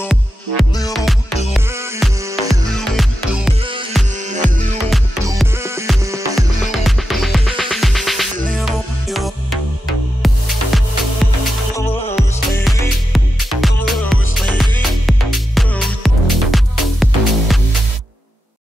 you.